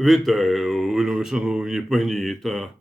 Вітаю, шановні пані та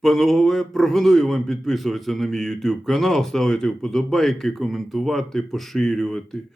панове. Пропоную вам підписуватися на мій YouTube канал, ставити вподобайки, коментувати, поширювати,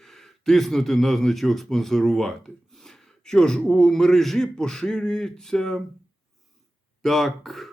тиснути на значок спонсорувати. Що ж, у мережі поширюється так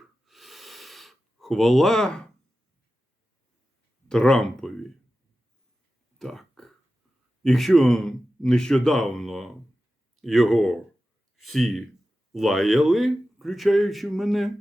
хвала Трампові. Так. Якщо нещодавно його всі лаяли, включаючи мене,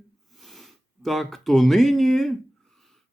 так, то нині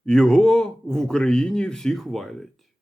його в Україні всі хвалять.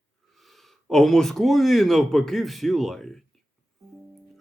А в Московії, навпаки, всі лаять.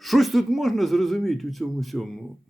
Щось тут можна зрозуміти у цьому всьому.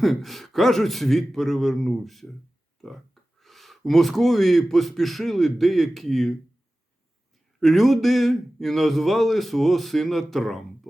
Кажуть, світ перевернувся. Так. В Московії поспішили деякі люди і назвали свого сина Трампом.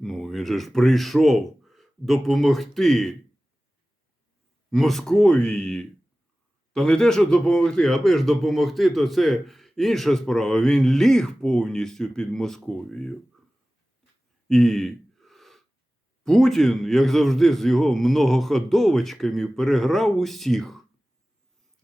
Ну, він же ж прийшов допомогти Московії. Та не те, що допомогти, аби ж допомогти, то це інша справа. Він ліг повністю під Московію. І Путін, як завжди, з його многоходовочками переграв усіх.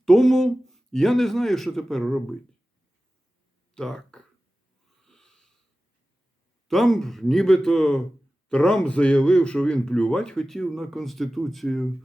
Тому я не знаю, що тепер робити. Так. Там нібито Трамп заявив, що він плювати хотів на Конституцію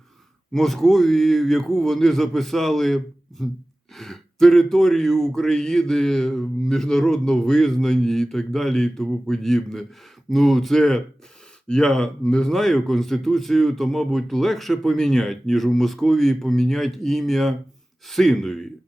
Московії, в яку вони записали територію України міжнародно визнані і так далі, і тому подібне. Ну, це я не знаю Конституцію, то, мабуть, легше поміняти, ніж у Московії поміняти ім'я синові.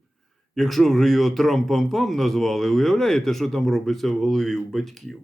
Якщо вже його Трампам-пам назвали, уявляєте, що там робиться в голові у батьків?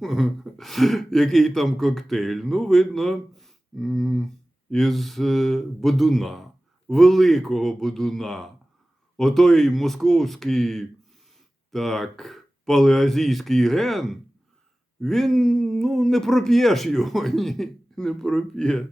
Який там коктейль? Ну, видно, із е, Бодуна, великого Бодуна. Отой московський, так, палеазійський ген, він ну, не проп'єш його, ні, не проп'єш.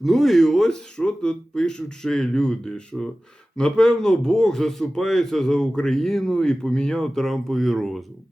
Ну і ось що тут пишуть ще люди, що напевно Бог заступається за Україну і поміняв Трампові розум.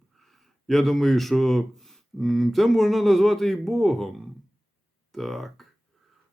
Я думаю, що це можна назвати і Богом. Так.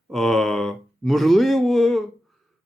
А можливо,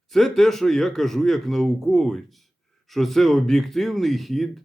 це те, що я кажу як науковець, що це об'єктивний хід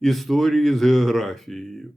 історії з географією.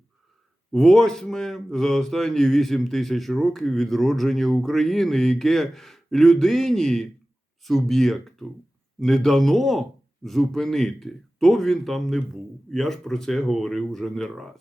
Восьме за останні вісім тисяч років відродження України, яке людині, суб'єкту, не дано зупинити, хто б він там не був. Я ж про це говорив вже не раз.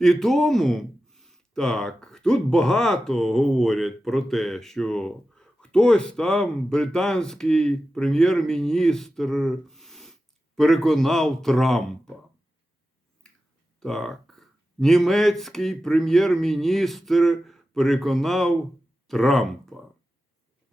І тому, так, тут багато говорять про те, що хтось там, британський прем'єр-міністр, переконав Трампа. Так. Німецький прем'єр-міністр переконав Трампа.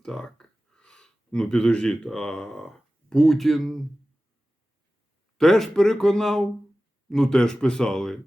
Так. Ну, підождіть, а Путін теж переконав, ну, теж писали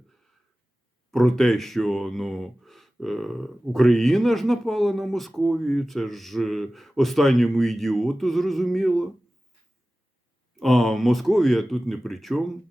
про те, що ну, е, Україна ж напала на Московію, це ж е, останньому ідіоту зрозуміло. А Московія тут не при чому.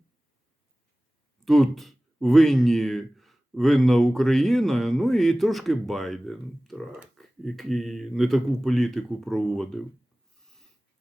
Тут винні, винна Україна, ну і трошки Байден, так, який не таку політику проводив.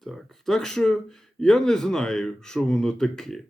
Так, так що я не знаю, що воно таке.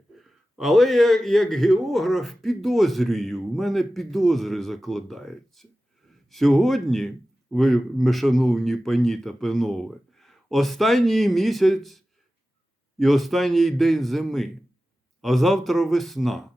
Але я, як географ підозрюю, в мене підозри закладаються. Сьогодні, ви, шановні пані та панове, останній місяць і останній день зими, а завтра весна.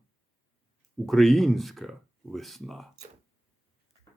Українська весна.